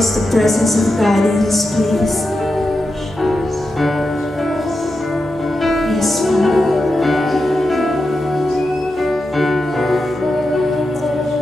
the presence of God in this place. Yes, Father.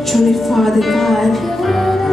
Truly, Father God,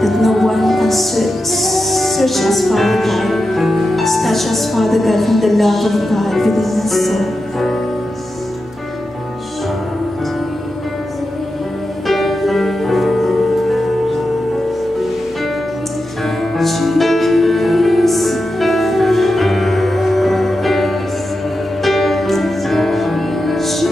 that no one can search, search us, Father God. Touch us, Father God, from the love of God within us all.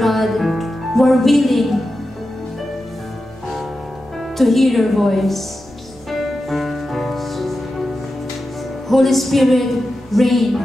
God, were willing to hear your voice. Holy Spirit, reign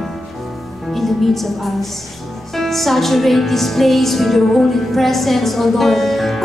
in the midst of us. Saturate this place with your holy presence, O Lord.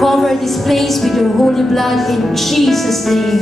Cover this place with your holy blood in Jesus' name.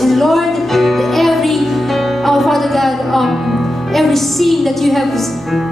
And Lord, every, oh Father God, um, every sin that you have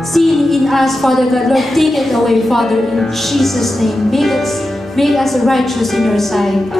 seen in us, Father God, Lord, take it away, Father, in Jesus' name. Make us, make us righteous in your sight.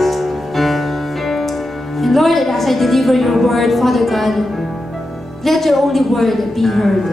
And Lord, as I deliver your word, Father God, let your only word be heard.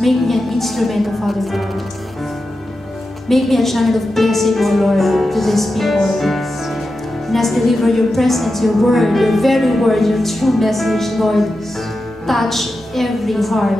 Make me an instrument of Father God. Make me a channel of blessing, O Lord, to these people. And as deliver your presence, your word, your very word, your true message, Lord, touch every heart,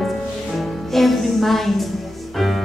every mind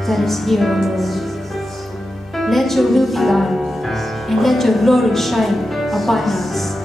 that is here, O Lord. Let your will be done, and let your glory shine upon us.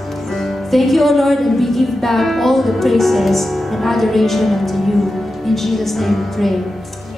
Thank you, O Lord, and we give back all the praises and adoration unto you. In Jesus' name we pray.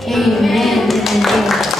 Amen. Amen.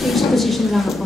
Change position lang ako.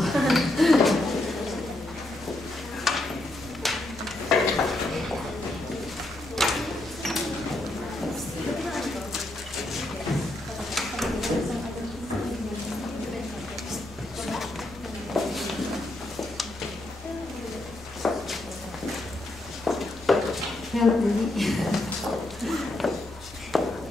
Help me.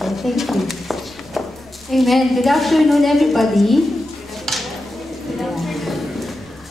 Thank you. Amen. Good afternoon, everybody.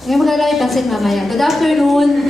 Ngayon mo mamaya. Good afternoon.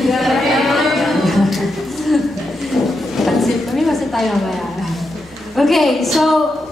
mamaya. Okay, so...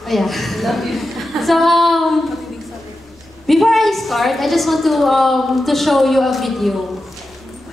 Oh, yeah. So, um, before I start, I just want to um, to show you a video.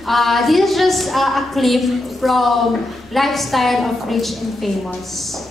Uh, this is just uh, a clip from Lifestyle of Rich and Famous.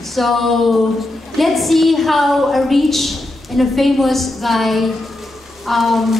So, let's see how a rich and a famous guy um,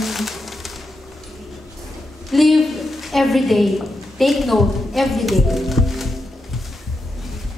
live every day. Take note, every day.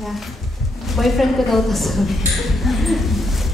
Yeah. Boyfriend ko daw to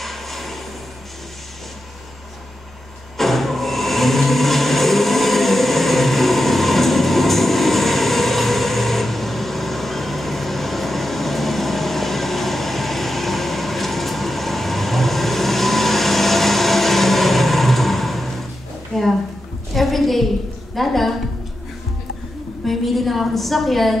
Ng sasakyan,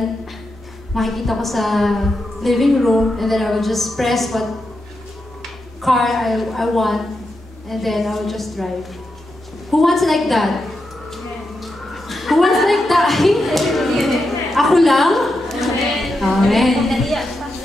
makikita ko sa living room, and then I will just press what car I, I want, and then I will just drive. Who wants like that? Who wants like that? Ako lang? Amen.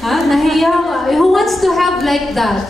Ha? Nahiya ka. Who wants to have like that?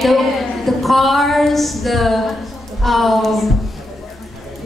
The, the cars, the, um,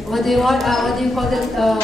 what do you want, uh, what do you call it? Uh,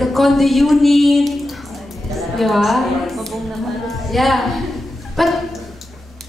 the condo unit. Di ba? Yeah. But,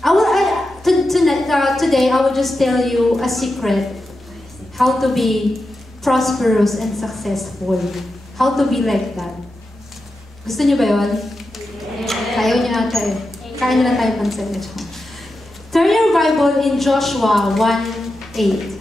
I will, I, to, tonight, uh, today, I will just tell you a secret. How to be prosperous and successful. How to be like that. Gusto niyo ba yun? Kaya niyo ata eh. Kaya nila tayo pansin. Turn your Bible in Joshua 1.8.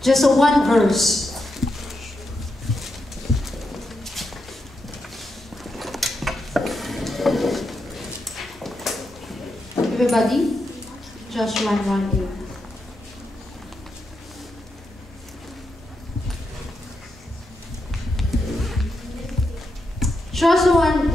Just a one verse. Everybody? Joshua 1.8.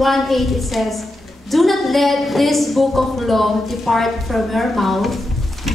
1.8 it says, Do not let this book of law depart from your mouth.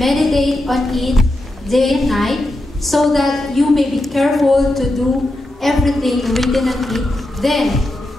Meditate on it day and night, so that you may be careful to do everything written on it. Then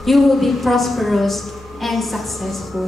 you will be prosperous and successful.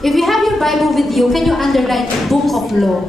If you have your Bible with you, can you underline the book of law?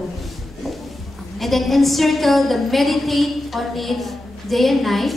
And then encircle the meditate on it day and night.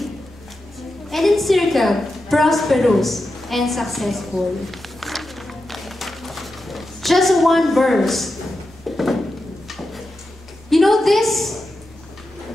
And encircle prosperous and successful. Just one verse. You know this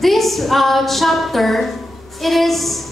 this uh, chapter it is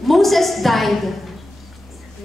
Moses died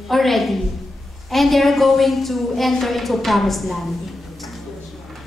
already and they're going to enter into promised land.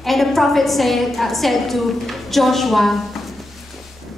And the prophet said, uh, said to Joshua,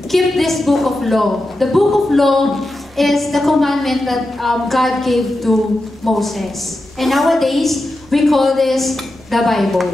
keep this book of law. The book of law is the commandment that um, God gave to Moses. And nowadays, we call this the Bible.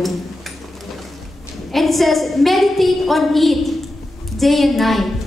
And it says, meditate on it day and night,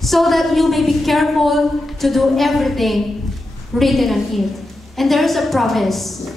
so that you may be careful to do everything written on it. And there is a promise.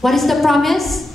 What is the promise?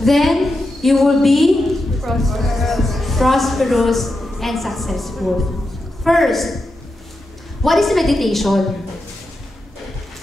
Then you will be prosperous and successful. First, what is meditation?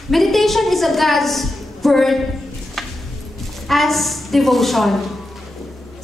Meditation is a God's word as devotion.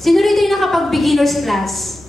Sino rito yung nakapag-beginner's class?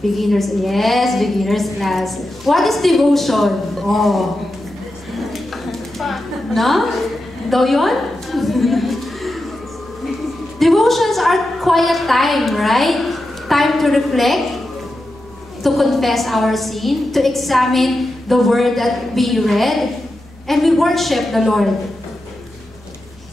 Beginners, yes, beginner's class. What is devotion? Oh. No? Daw yun? Devotions are quiet time, right? Time to reflect, to confess our sin, to examine the word that we read, and we worship the Lord.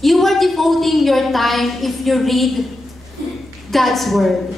You are devoting your time if you read God's word,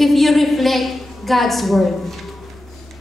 if you reflect God's word.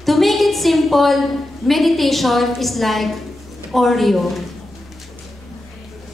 To make it simple, meditation is like Oreo.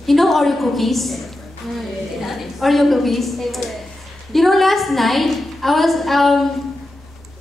You know Oreo cookies? Mm, Oreo cookies? You know, last night, I was, um,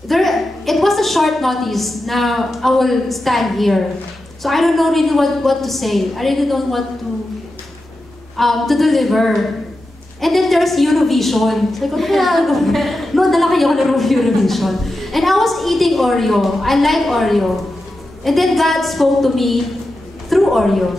there, it was a short notice. Now, I will stand here. So I don't know really what, what to say. I really don't want to, um, to deliver. And then there's Eurovision. So I go, no, dala kayo ng Eurovision. And I was eating Oreo. I like Oreo. And then God spoke to me through Oreo.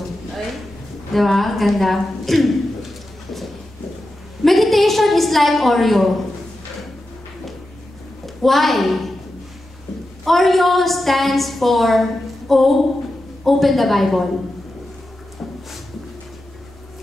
Diba? Ganda. Meditation is like Oreo. Why? Oreo stands for O, open the Bible.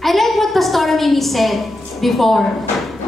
I like what Pastor Mimi said before.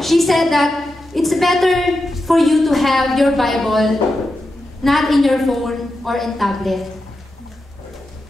She said that it's better for you to have your Bible not in your phone or in tablet.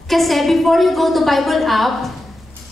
Kasi before you go to Bible app,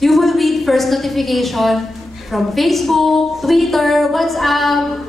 you will read first notification from Facebook, Twitter, WhatsApp,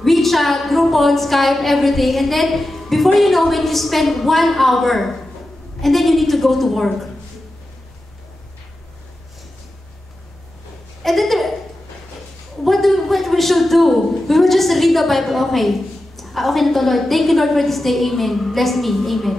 WeChat, Groupon, Skype, everything. And then, before you know it, you spend one hour. And then you need to go to work. And then there, what do what we should do? We will just read the Bible. Okay. Ah, okay na to, Lord. Thank you, Lord, for this day. Amen. Bless me. Amen.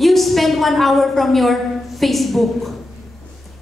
You spend one hour from your Facebook.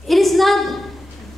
It is not,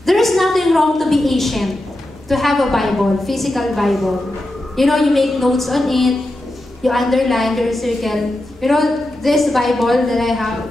there is nothing wrong to be ancient, to have a Bible, physical Bible. You know, you make notes on it, you underline, you circle. You know, this Bible that I have,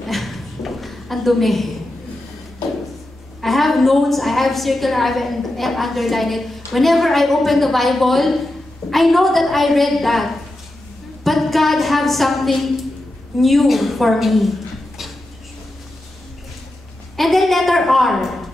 ang dumi. I have notes, I have circle, I have underlined it. Whenever I open the Bible, I know that I read that. But God has something new for me. And then letter R.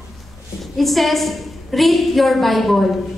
It says, read your Bible.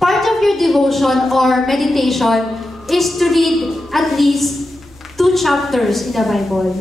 Part of your devotion or meditation is to read at least two chapters in the Bible.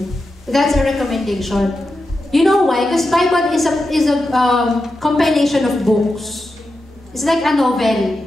That's a recommendation. You know why? Because Bible is a is a um, compilation of books. It's like a novel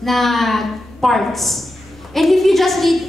na parts. And if you just read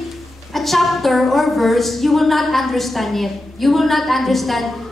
a chapter or verse, you will not understand it. You will not understand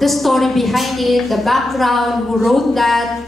the story behind it, the background, who wrote that.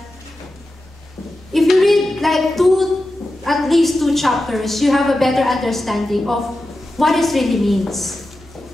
If you read like two, at least two chapters, you have a better understanding of what it really means.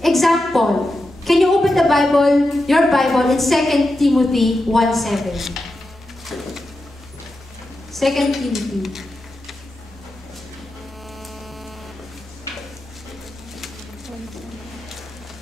Example, can you open the Bible, your Bible in 2 Timothy 1.7? 2 Timothy.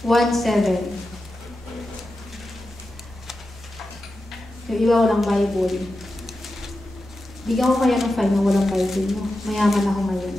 One seven. Yung iba walang Bible. Bigyan ko kaya ng file na walang Bible mo. Mayaman ako ngayon.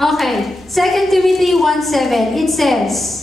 Okay. 2 Timothy 1.7. It says?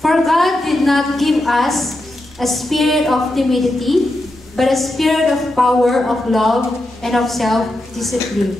For God did not give us a spirit of timidity, but a spirit of power, of love, and of self-discipline.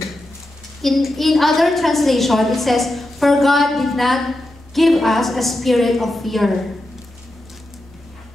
In, in other translation, it says, For God did not give us a spirit of fear.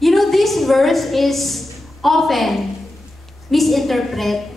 You know, this verse is often misinterpreted.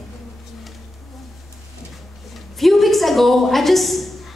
Few weeks ago, I just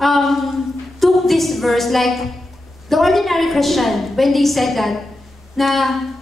um, took this verse like the ordinary Christian when they said that na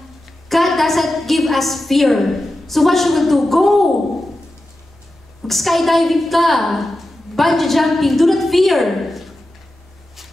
God doesn't give us fear. So what should we do? Go! Mag-skydiving ka. Bungee jumping. Do not fear.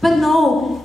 But no.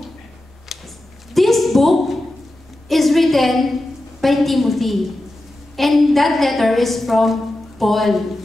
This book is written by Timothy. And that letter is from Paul.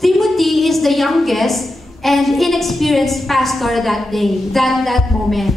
Timothy is the youngest and inexperienced pastor that day, that, that moment.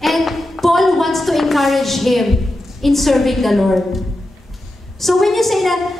And Paul wants to encourage him in serving the Lord. So when you say that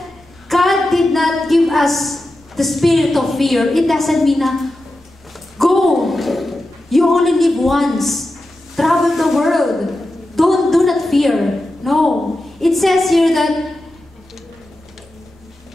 God did not give us the spirit of fear, it doesn't mean na, go, you only live once, travel the world, don't, do not fear. No. It says here that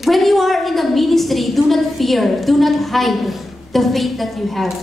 when you are in the ministry, do not fear, do not hide the faith that you have.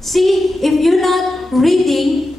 See, if you're not reading,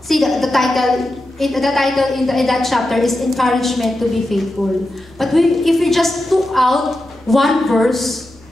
see the, the title, in, the title in, the, in that chapter is encouragement to be faithful. But we, if we just took out one verse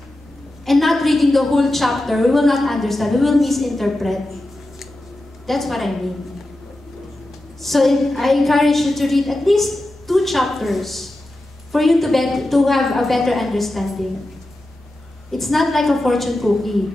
and not reading the whole chapter, we will not understand. We will misinterpret. That's what I mean. So I encourage you to read at least two chapters for you to, to have a better understanding. It's not like a fortune cookie,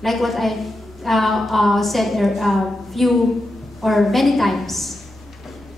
like what I uh, uh, said a uh, few or many times.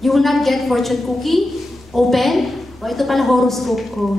You will not get fortune cookie, open, o ito pala horoscope ko.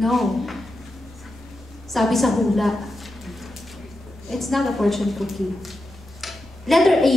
No. Sabi sa hula. It's not a fortune cookie. Letter A.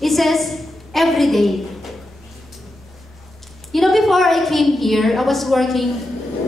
It says, every day. You know, before I came here, I was working,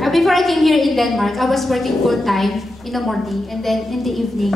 uh, before I came here in Denmark, I was working full-time in the morning, and then in the evening,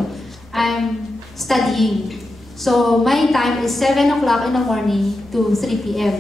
I'm studying. So my time is 7 o'clock in the morning to 3 p.m.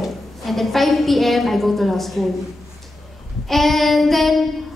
And then 5 p.m. I go to law school. And then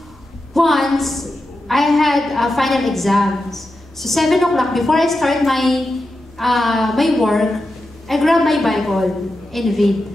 once, I had uh, final exams. So 7 o'clock, before I start my, uh, my work, I grab my Bible and read.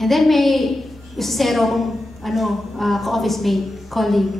And then may isasero kong ano, uh, ka-office mate, colleague.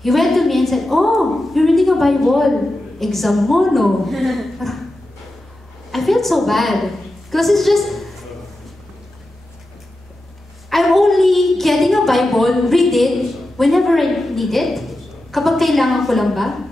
He went to me and said, Oh, you're reading a Bible. Exam mo, no? I felt so bad. Because it's just, I'm only getting a Bible, read it, whenever I need it. Kapag kailangan ko lang ba?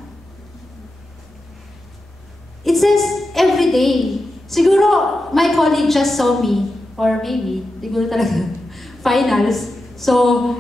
Says every day. Siguro, my colleague just saw me, or maybe, siguro talaga, finals. So,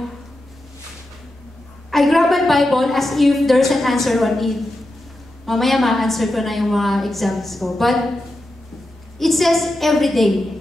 I grab my Bible as if there's an answer on it. Mamaya ma-answer ko na yung mga exams ko. But, it says every day.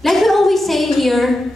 Like we always say here,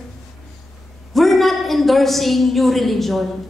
we're not endorsing new religion,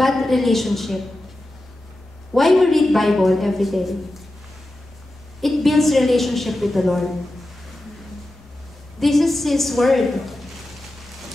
but relationship. Why we read Bible every day? It builds relationship with the Lord. This is His Word.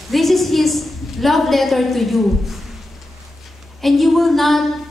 This is His love letter to you. And you will not,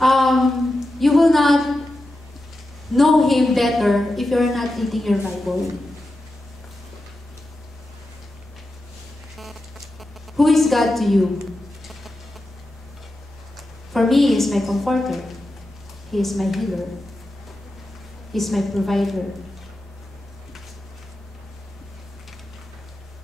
um, you will not know Him better if you're not reading your Bible. Who is God to you? For me, He is my comforter. He is my healer. He is my provider.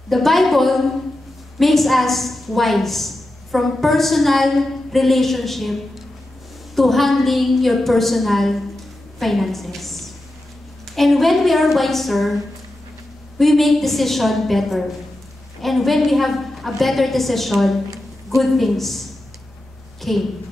The Bible makes us wise from personal relationship to handling your personal finances. And when we are wiser, we make decision better. And when we have a better decision, good things came.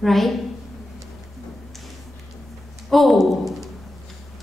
Right? Oh,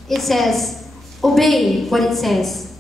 it says, obey what it says.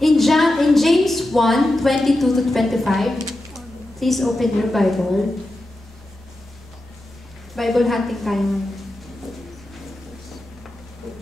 In, in James 1, 22 to 25, please open your Bible. Bible hunting tayo.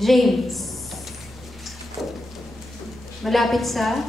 James. Malapit sa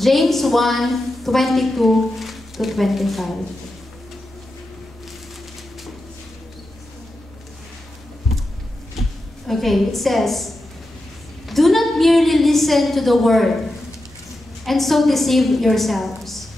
James 1, 22 to 25. Okay, it says, Do not merely listen to the word and so deceive yourselves.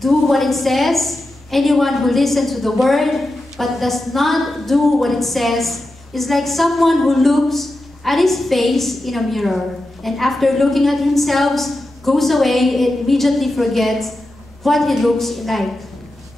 Do what it says. Anyone who listens to the word but does not do what it says is like someone who looks at his face in a mirror and after looking at himself goes away and immediately forgets what he looks like.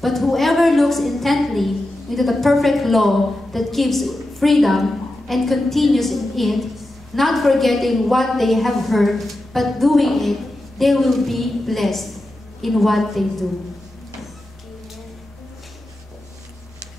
But whoever looks intently into the perfect law that gives freedom and continues in it, not forgetting what they have heard, but doing it, they will be blessed in what they do.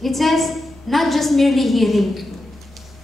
It says, not just merely hearing,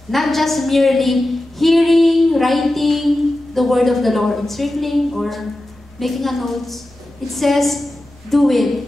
not just merely hearing, writing the word of the Lord, encircling or making a notes. It says, do it.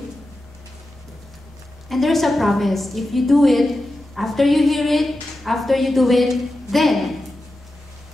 And there's a promise. If you do it, after you hear it, after you do it, then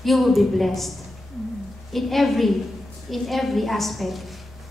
you will be blessed mm-hmm. in every in every aspect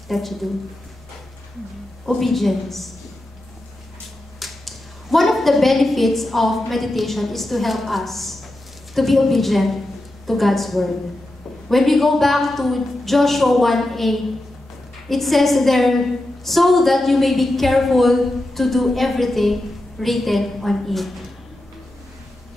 that you do. Mm-hmm. Obedience. One of the benefits of meditation is to help us to be obedient to God's word. When we go back to Joshua 1:8, it says there, so that you may be careful to do everything written on it.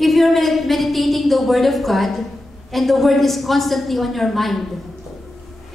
If you're med- meditating the Word of God, and the Word is constantly on your mind,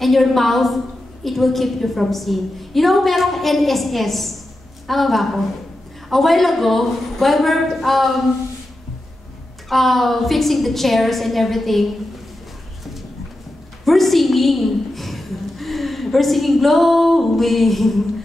and your mouth, it will keep you from sin. You know, merong LSS. Tama ba ako? A while ago, while we're um, uh, fixing the chairs and everything, we're singing. we're singing glowing.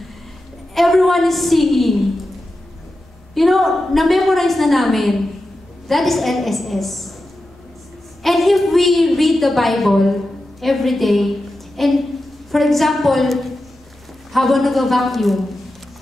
Everyone is singing. You know, na-memorize na namin. That is LSS. And if we read the Bible every day, and for example, habang nag-vacuum,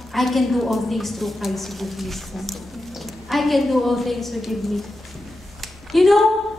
I can do all things through Christ who gives me. I can do all things who give me. You know,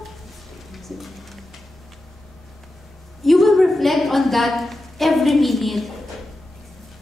reflect on that every minute,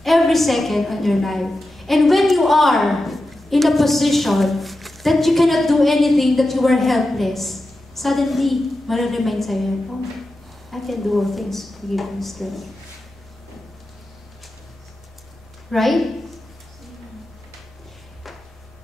every second of your life. And when you are in a position that you cannot do anything, that you are helpless, suddenly, mararemind sa'yo yan, oh, I can do all things to give me strength. Right?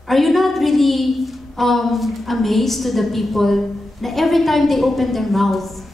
Are you not really um, amazed to the people that every time they open their mouth,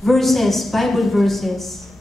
verses, Bible verses,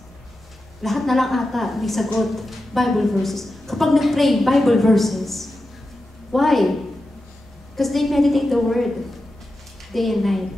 lahat na lang ata may sagot, Bible verses. Kapag nag-pray, Bible verses. Why? Because they meditate the Word day and night.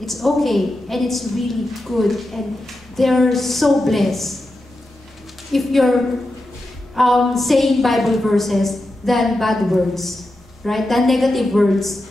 It's okay, and it's really good, and they're so blessed. If you're um, saying Bible verses than bad words, right? Than negative words.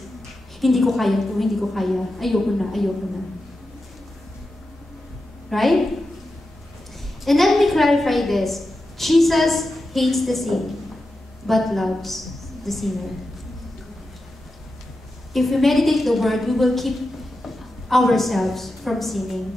Hindi ko kaya to, hindi ko kaya. Ayoko na, ayoko na. Right? And let me clarify this. Jesus hates the sin, but loves the sinner. If we meditate the word, we will keep ourselves from sinning.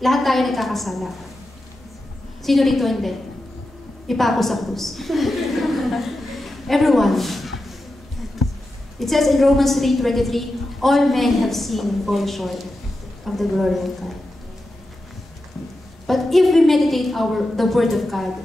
Lahat tayo nagkakasala. Sino rito hindi? Ipa ako sa krus. Everyone. It says in Romans 3.23, All men have sinned and fall short of the glory of God. But if we meditate our the word of God,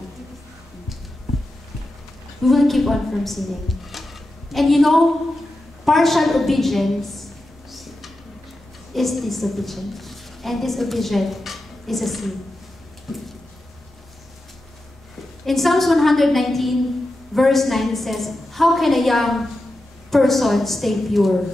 we will keep on from sinning. And you know, partial obedience is disobedience. And disobedience is a sin. In Psalms 119, verse 9, it says, How can a young person stay pure?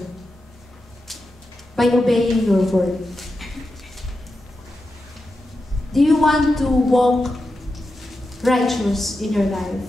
By obeying your word. Do you want to walk righteous in your life?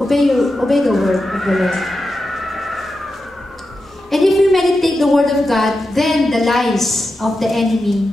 Obey, your, obey the word of the Lord. And if we meditate the word of God, then the lies of the enemy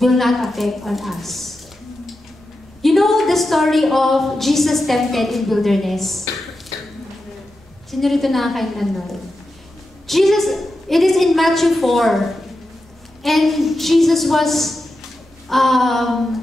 will not affect on us. You know the story of Jesus tempted in wilderness? Jesus, it is in Matthew 4. And Jesus was um,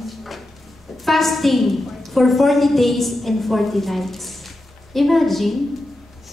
fasting for 40 days and 40 nights. Imagine,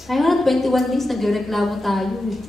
tayo na 21 days, nagreklamo tayo. eh.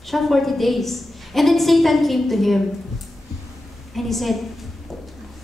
Siya 40 days. And then Satan came to him. And he said,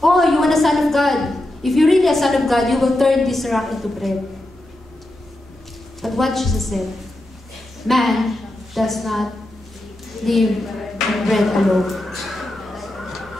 Oh, you are the Son of God. If you're really a Son of God, you will turn this rock into bread. But what Jesus said, Man does not live on bread alone,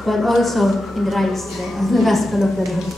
but also in rice, the, the gospel of the Lord.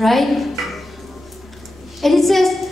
Right? And it says,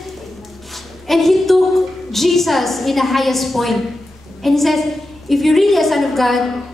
and he took Jesus in the highest point. And he says, if you're really a son of God,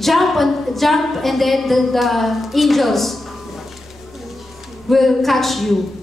jump on jump and then the, the angels will catch you.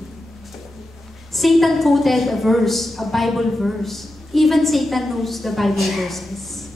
Satan quoted a verse, a Bible verse. Even Satan knows the Bible verses.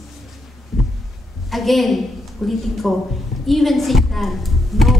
Again, ulitin ko, even Satan know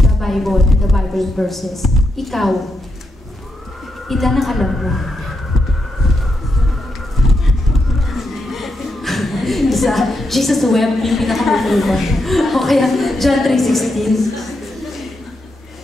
the Bible and the Bible verses. Ikaw, ilan ang alam mo? Isa, Jesus wept, yung pinaka-popular. o kaya, John 3.16.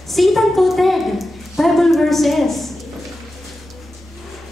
Satan quoted Bible verses.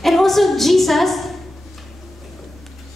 And also, Jesus,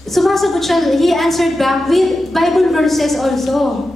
sumasagot siya, he answered back with Bible verses also.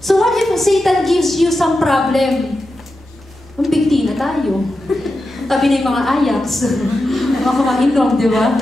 So what if Satan gives you some problem? Bigti na tayo. Tabi na yung mga Ajax. mga kamainom, di ba?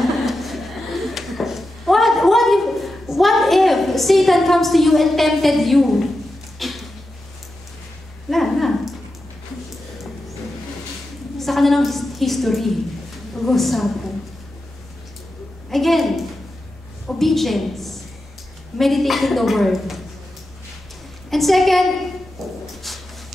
What, what if, what if Satan comes to you and tempted you? Wala na. Sa kanilang his- history, pag-uusapan. Again, obedience. Meditating the word. And second,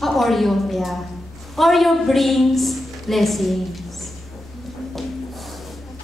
a Oreo. Yeah. Oreo brings blessings.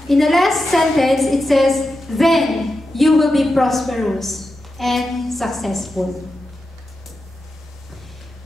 In the last sentence, it says, Then you will be prosperous and successful.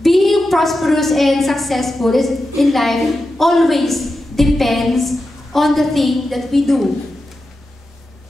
Being prosperous and successful in life always depends on the thing that we do.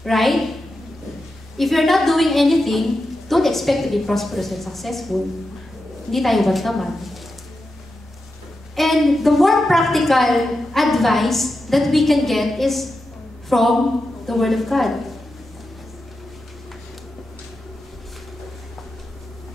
Right? If you're not doing anything, don't expect to be prosperous and successful. Hindi tayo bantaman. And the more practical advice that we can get is from the Word of God.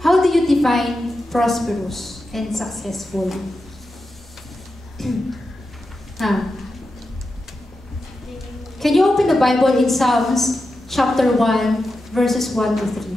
How do you define prosperous and successful? huh? Ah. Can you open the Bible in Psalms chapter 1, verses 1 to 3?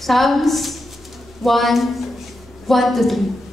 Psalms 1, 1 to 3.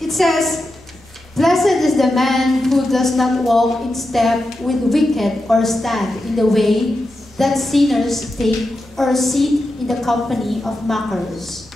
It says, Blessed is the man who does not walk in step with wicked or stand in the way that sinners take or sit in the company of mockers.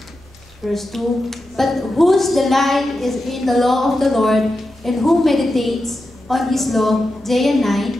Verse 2 But whose delight is in the law of the Lord, and who meditates on his law day and night,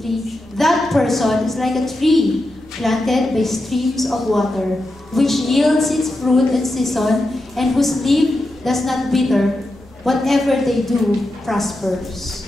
3 That person is like a tree planted by streams of water, which yields its fruit in season, and whose leaf does not bitter. Whatever they do prospers.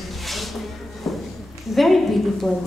Very beautiful.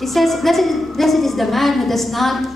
It says, blessed, blessed is the man who does not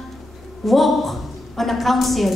walk on the counsel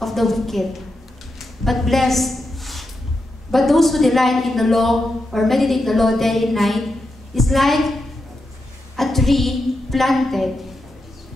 of the wicked, but blessed. But those who delight in the law or meditate the law day and night is like a tree planted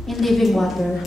in living water.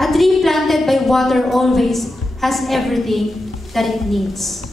A tree planted by water always has everything that it needs.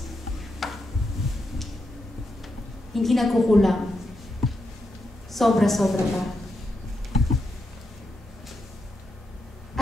Hindi nagkukulang. Sobra-sobra pa.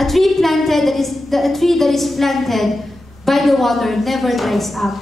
A tree planted that is the, a tree that is planted by the water never dries up.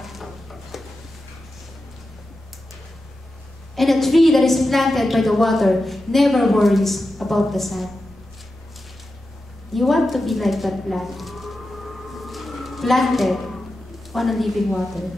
And a tree that is planted by the water never worries about the sun. You want to be like that plant. Planted on a living water.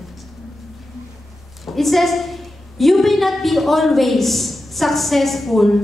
It says, you may not be always successful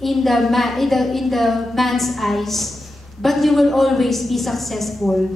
in the, ma- in the, in the man's eyes, but you will always be successful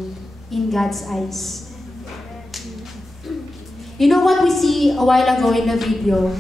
in God's eyes. You know what we see a while ago in the video?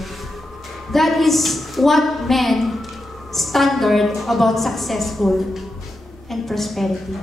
That is what men standard about successful and prosperity.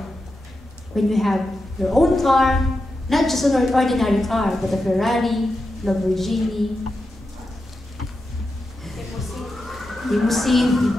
When you have your own car, not just an ordinary car, but a Ferrari, Lamborghini, limousine,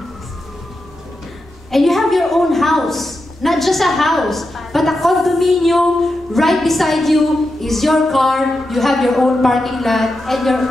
and you have your own house, not just a house, but a condominium right beside you is your car. You have your own parking lot, and your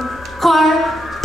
car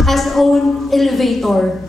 has own elevator.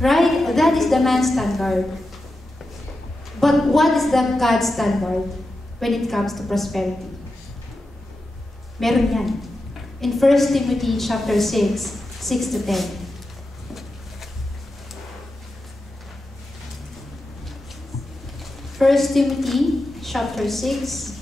Right? That is the man's standard. But what is the God's standard when it comes to prosperity? Meron yan. In 1 Timothy chapter 6, 6 to 10. First Timothy chapter 6,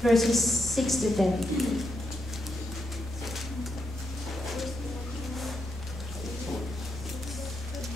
verses 6 to 10.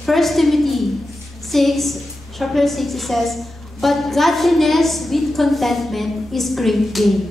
First Timothy 6, chapter 6, it says, But godliness with contentment is great gain.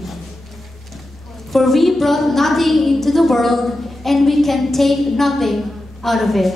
For we brought nothing into the world, and we can take nothing out of it.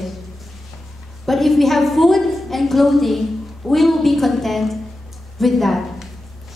But if we have food and clothing, we will be content with that.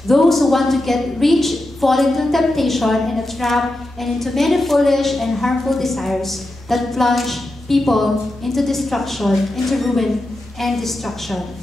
Those who want to get rich fall into temptation and a trap and into many foolish and harmful desires that plunge people into destruction, into ruin and destruction.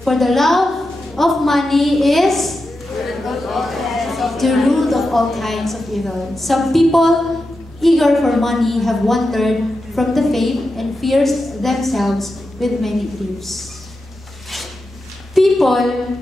For the love of money is the root of all kinds of evil. Some people, eager for money, have wandered from the faith and pierced themselves with many griefs. People,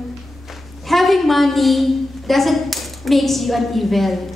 having money doesn't makes you an evil.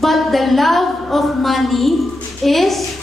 But the love of money is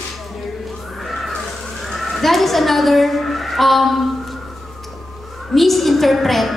that is another um, misinterpret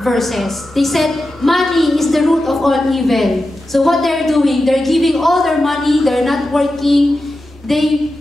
verses. They said money is the root of all evil. So what they're doing, they're giving all their money, they're not working, they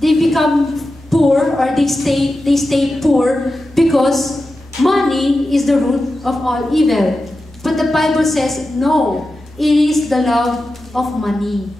they become poor or they stay they stay poor because money is the root of all evil. But the Bible says no, it is the love of money.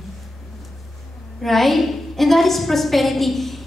Right? And that is prosperity.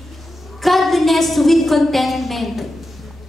Godliness with contentment.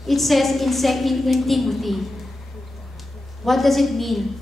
It says in 2 in Timothy. What does it mean?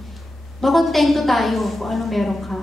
Makontento tayo kung ano meron ka.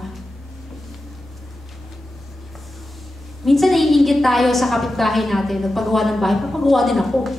Minsan naiingit tayo sa kapitbahay natin, nagpagawa ng bahay, papagawa din ako.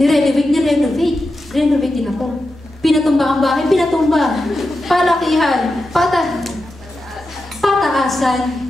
Nirenovate, nirenovate. Renovate din ako. Pinatumba ang bahay, pinatumba. Palakihan, pata, pataasan.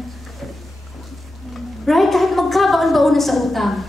Right? Kahit magkabaon-baon na sa utang.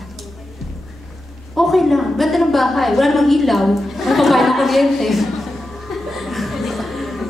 Okay lang. Ganda ng bahay. Wala namang ilaw. Wala pang bayad ng kuryente.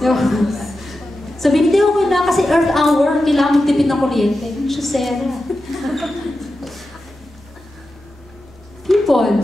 Sabi hindi okay lang kasi earth hour, kailangan magtipid ng kuryente. Shusera. People,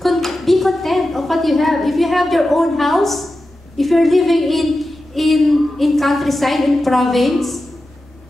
con- be content of what you have. If you have your own house, if you're living in in in countryside, in province,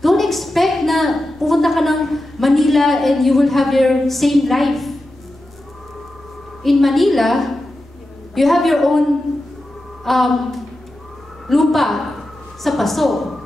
don't expect na pupunta ka ng Manila and you will have your same life. In Manila, you have your own um, lupa sa paso.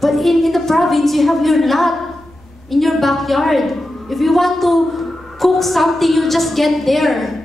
But in, in the province, you have your lot in your backyard. If you want to cook something, you just get there.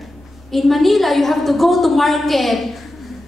In Manila, you have to go to market.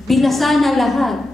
Binasa na lahat.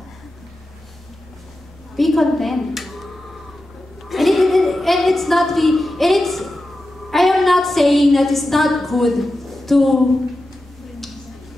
Be content. And, it, it, and it's not the, and it's, I am not saying that it's not good to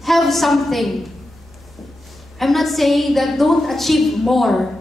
have something. I'm not saying that don't achieve more.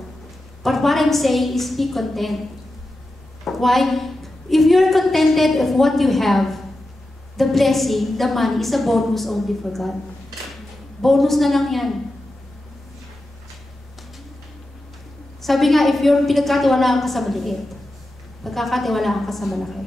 But what I'm saying is be content. Why? If you're contented of what you have, the blessing, the money is a bonus only for God. Bonus na lang yan. Sabi nga, if you're pinagkatiwalaan ka sa maliit, pagkakatiwalaan ka sa malaki.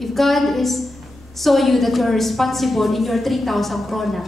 If God is saw you that you're responsible in your 3,000 krona,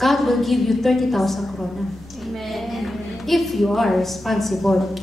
God will give you 30,000 krona. Amen. If you are responsible.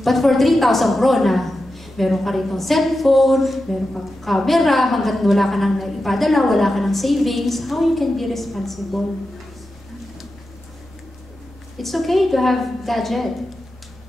But for 3,000 krona, meron ka rin cellphone, meron kang camera, hanggang wala ka nang naipadala, wala ka ng savings, how you can be responsible? It's okay to have gadget.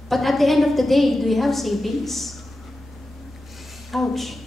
But at the end of the day, do you have savings? Ouch.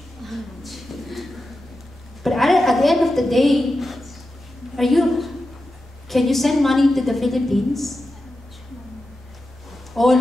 But at, at the end of the day, are you, can you send money to the Philippines? All.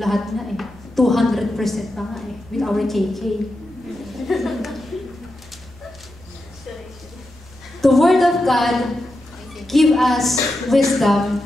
Lahat na eh. 200% pa eh. With our KK. The Word of God give us wisdom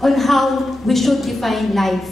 on how we should define life.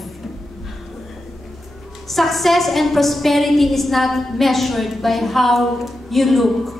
Success and prosperity is not measured by how you look.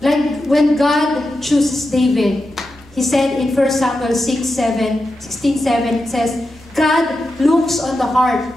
Like when God chooses David, he said in 1 Samuel 6, 7, 16, 7, it says, God looks on the heart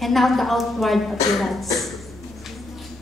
and not the outward appearance.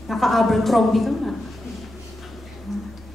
Naka-Abercrombie ka nga.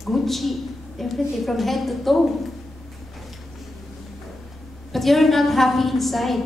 Gucci, everything from head to toe. But you're not happy inside.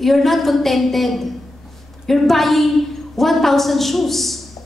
You're not contented. You're buying 1,000 shoes.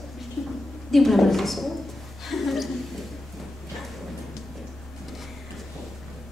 Hindi mo naman.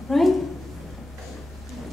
Right?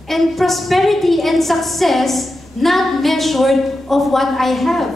And prosperity and success not measured of what I have.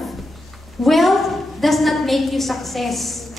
Wealth does not make you success.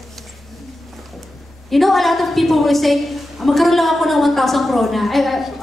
You know, a lot of people will say, "Ah, magkaroon lang ako ng 1,000 krona.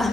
Ah,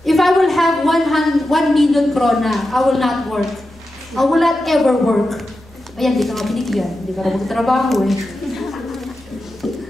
if I will have 100 1 million krona, I will not work. I will not ever work. Ayan, di ka nga binigyan. Hindi ka magtrabaho eh.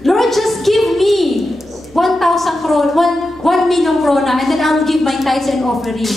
Lord, just give me 1,000 krona, 1, 1 million krona, and then I will give my tithes and offering.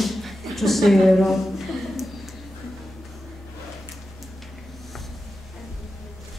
Chusero.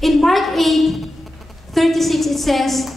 In Mark 8, 36 it says,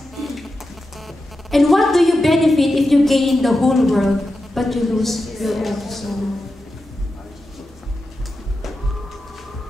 And what do you benefit if you gain the whole world, but you lose your own soul?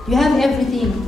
You have everything.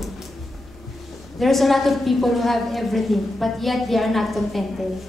There's a lot of people who have everything, but yet they are not contented.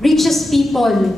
Richest people,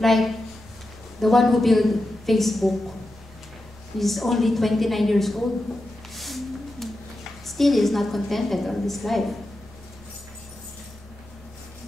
Like the one who built Facebook. He's only 29 years old. Still is not contented on this life.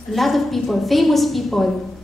A lot of people, famous people,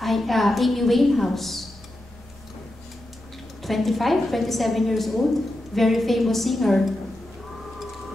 I, uh, Amy Winehouse, 25, 27 years old, very famous singer,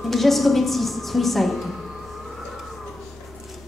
and he just commits suicide.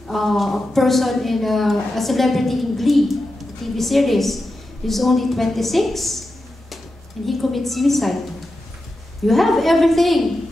Uh, a person in a, a celebrity in Glee, TV series, is only 26, and he commits suicide. You have everything,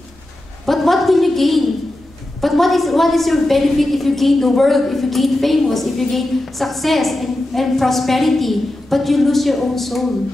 but what will you gain? But what is what is your benefit if you gain the world, if you gain famous, if you gain success and, and prosperity, but you lose your own soul?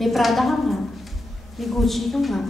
May Prada ka nga. May Gucci ka nga.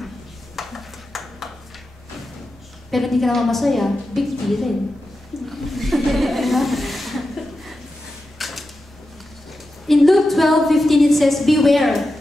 Pero hindi ka naman masaya, big rin. In Luke 12:15 it says, Beware.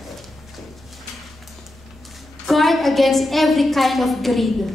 Guard against every kind of greed.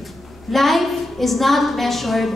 Life is not measured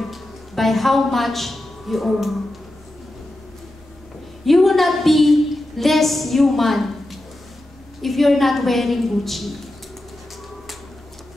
by how much you own. You will not be less human if you're not wearing Gucci.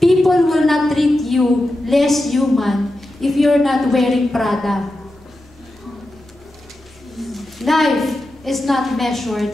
People will not treat you less human if you're not wearing Prada. Life is not measured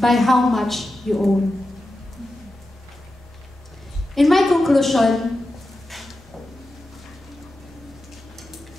by how much you own. In my conclusion,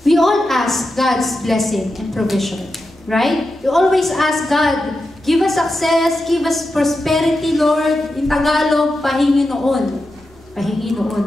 we all ask God's blessing and provision, right? We always ask God, give us success, give us prosperity, Lord. In Tagalog, pahingi noon. Pahingi noon.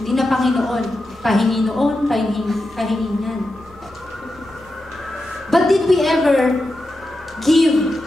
Hindi na Panginoon. Pahingi noon, pahingi, pahingi niyan. But did we ever give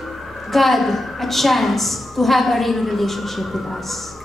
God a chance to have a real relationship with us?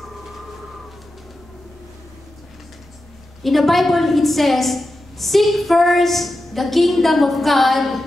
In the Bible, it says, Seek first the kingdom of God,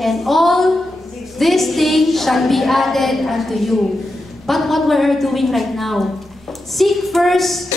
and all these things shall be added unto you. But what we are doing right now, seek first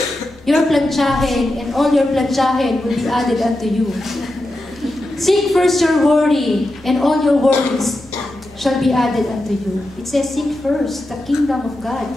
your planchahin, and all your planchahin will be added unto you. Seek first your worry, and all your worries shall be added unto you. It says, seek first the kingdom of God.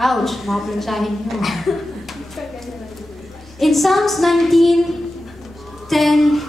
Ouch, mga nyo. In Psalms 19, 10,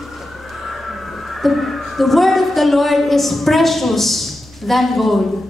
the, the word of the Lord is precious than gold.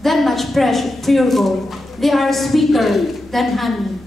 Than much precious, pure gold. They are sweeter than honey.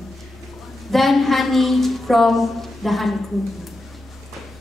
Than honey from the honeycomb.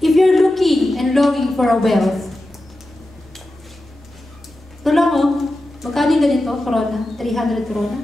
If you're looking and longing for a wealth, ito lang oh, magkano yung ganito, corona? 300 corona?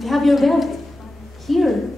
You have your wealth here.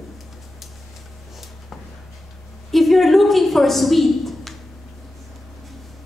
If you're looking for a sweet,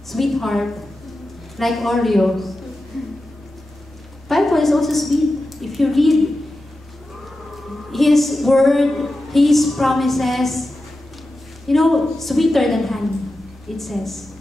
sweetheart, like Oreo, Bible is also sweet. If you read His word, His promises, you know, sweeter than honey, it says.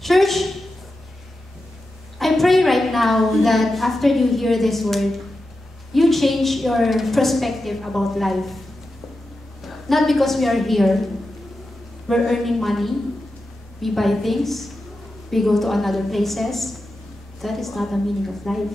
Church, I pray right now that after you hear this word, you change your perspective about life. Not because we are here, we're earning money, we buy things, we go to another places. That is not the meaning of life.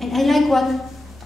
And I like what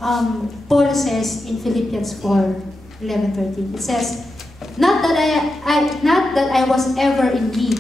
um, Paul says in Philippians 4, 11, 13. It says, not that I, I, not that I was ever in need,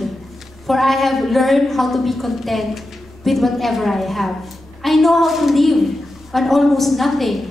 for I have learned how to be content with whatever I have. I know how to live on almost nothing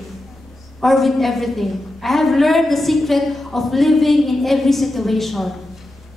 or with everything. I have learned the secret of living in every situation.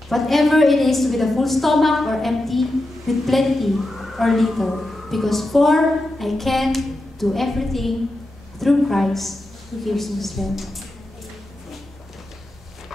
Whatever it is, with a full stomach or empty, with plenty or little. Because for I can do everything through Christ who gives me strength.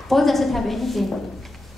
Paul doesn't have anything.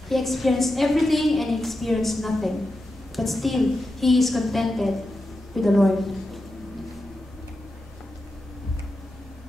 He experienced everything and experienced nothing. But still, he is contented with the Lord.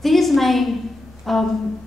This is my um,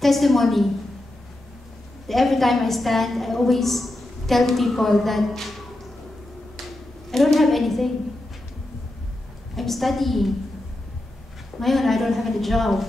testimony. Every time I stand, I always tell people that I don't have anything. I'm studying. Ngayon, I don't have any job.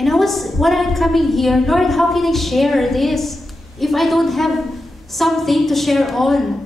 And I was, when I'm coming here, Lord, how can I share this if I don't have something to share on?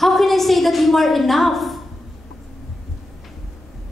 How can I say that you are enough?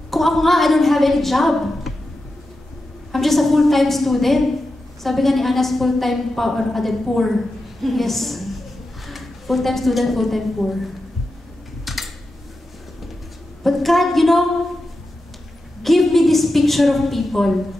Kung ako nga, I don't have any job. I'm just a full-time student. Sabi nga ni Anas, full-time pa, ano, uh, poor. Yes. Full-time student, full-time poor. But God, you know, give me this picture of people.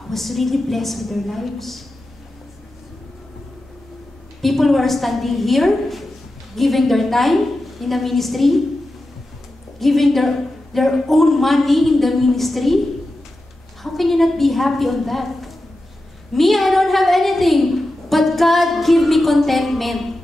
I was really blessed with their lives. People who are standing here, giving their time in the ministry, giving their, their own money in the ministry. How can you not be happy on that? Me, I don't have anything, but God give me contentment.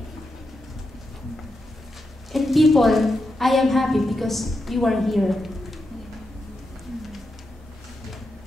And people, I am happy because you are here.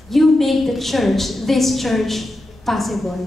You make the church, this church, possible.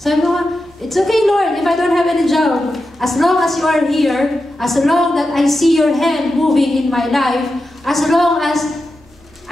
Sabi ko, it's okay, Lord, if I don't have any job. As long as you are here, as long that I see your hand moving in my life, as long as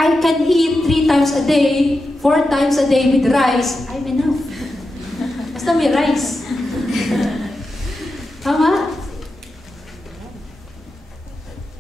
I can eat three times a day, four times a day with rice, I'm enough. Basta may rice. Tama?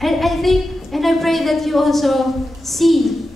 And I think, that you also see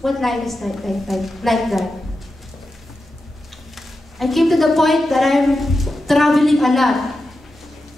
what life is like, like, like, like that. I came to the point that I'm traveling a lot.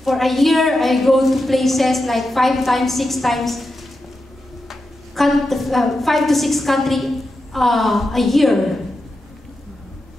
For a year, I go to places like five times, six times, uh, five to six country uh, a year.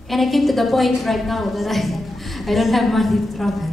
And I came to the point right now that I, I don't have money to travel.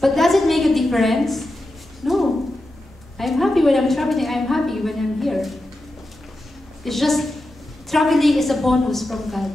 But does it make a difference? No. I'm happy when I'm traveling. I'm happy when I'm here. It's just traveling is a bonus from God.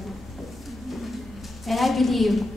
And I believe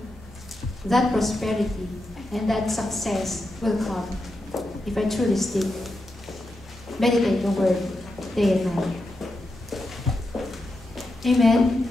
that prosperity and that success will come if I truly stick. Meditate the word day and night. Amen.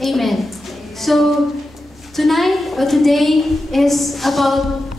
Amen. So tonight or today is about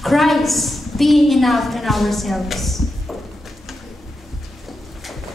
Christ being enough in ourselves.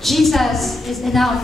Jesus is enough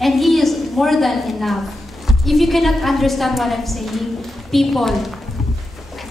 and He is more than enough. If you cannot understand what I'm saying, people,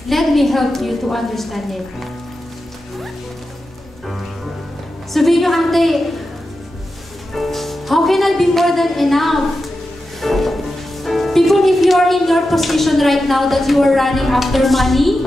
let me help you to understand it. Sabihin ante, how can I be more than enough? People, if you are in your position right now that you are running after money,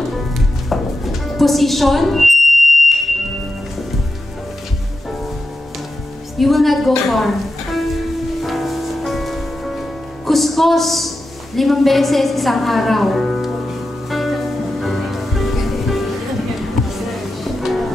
position, you will not go far. Kuskus, limang beses isang araw.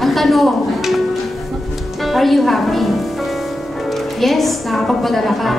Ang tanong, are you happy? Yes, nakapagpadala ka.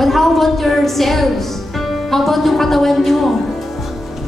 But how about yourselves? How about yung katawan nyo?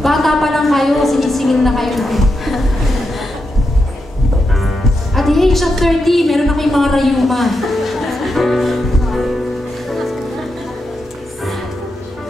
Bata pa lang kayo, sinisingil na kayo. At the age of 30, meron na kayong mga rayuma.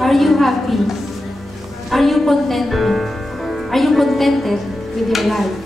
Are you happy? Are you content? Are you contented with your life?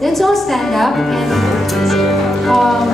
Let's all stand up and um,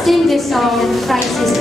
sing this song, Christ is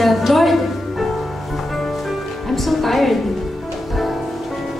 yourself, Lord, so tired.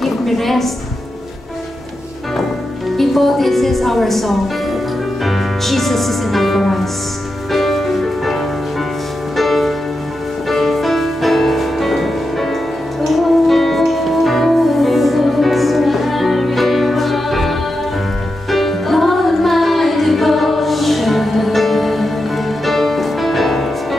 Give me rest. People, this is our song. Jesus is enough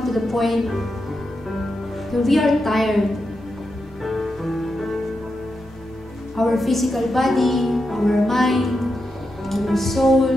come to the point that we are tired. Our physical body, our mind, our soul,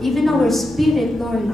even our spirit, Lord,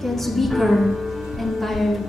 gets weaker and tired.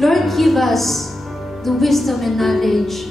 Lord, give us the wisdom and knowledge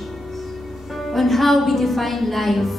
on how we define life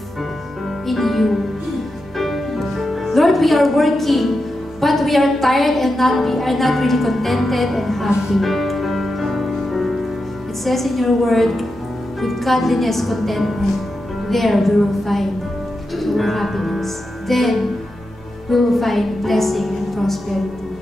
in you. Lord, we are working, but we are tired and not we are not really contented and happy. It says in your word, with godliness contentment, there we will find true happiness. Then we will find blessing and prosperity.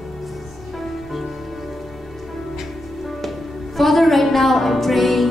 Father, right now I pray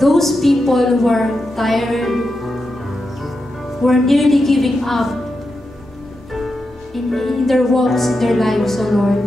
those people who are tired, who are nearly giving up in, in their walks, in their lives, oh Lord.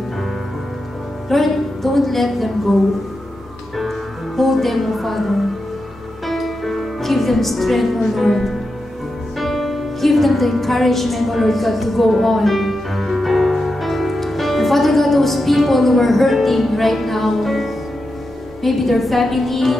Lord, don't let them go. Hold them, oh Father. Give them strength, oh Lord. Give them the encouragement, oh Lord God, to go on. And Father God, those people who are hurting right now, maybe their family,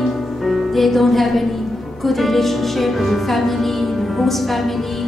they don't have any good relationship with their family, host family.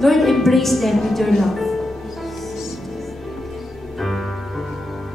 Lord, embrace them with your love.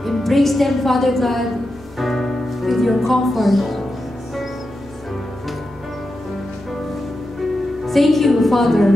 Embrace them, Father God, with your comfort. Thank you, Father,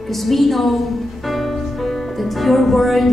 because we know that your word,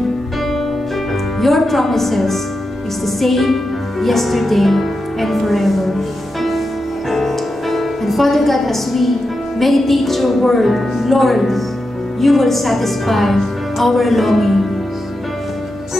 your promises is the same yesterday and forever. Father God, as we meditate your word, Lord, you will satisfy our longing.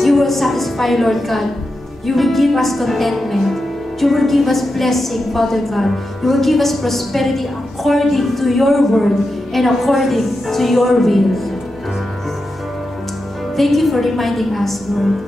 You will satisfy, Lord God. You will give us contentment. You will give us blessing, Father God. You will give us prosperity according to your word and according to your will. Thank you for reminding us, Lord,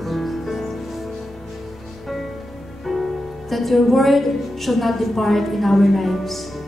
that your word shall not depart in our lives.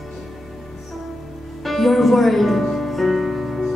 Your word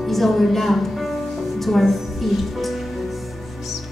is our lamp to our feet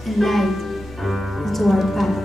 and light to our path.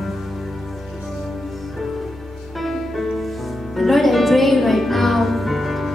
Lord, I pray right now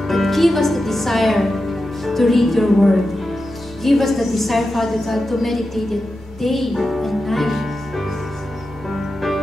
that give us the desire to read your word. Give us the desire, Father God, to meditate it day and night.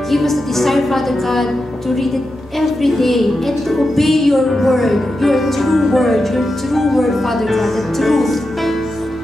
Give us the desire, Father God, to read it every day and to obey your word, your true word, your true word, Father God, the truth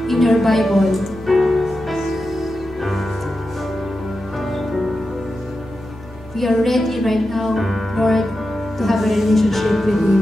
in your Bible. We are ready right now, Lord, to have a relationship with you.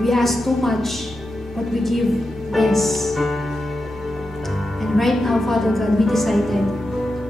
We ask too much, but we give less. And right now, Father God, we decided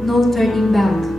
no turning back,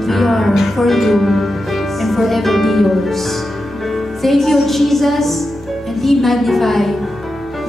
we are for you and forever be yours. Thank you, Jesus, and be magnified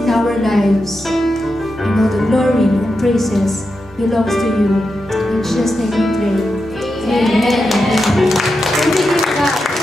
in our lives. And all the glory and praises belongs to you. In Jesus' name we pray. Amen. Amen. Can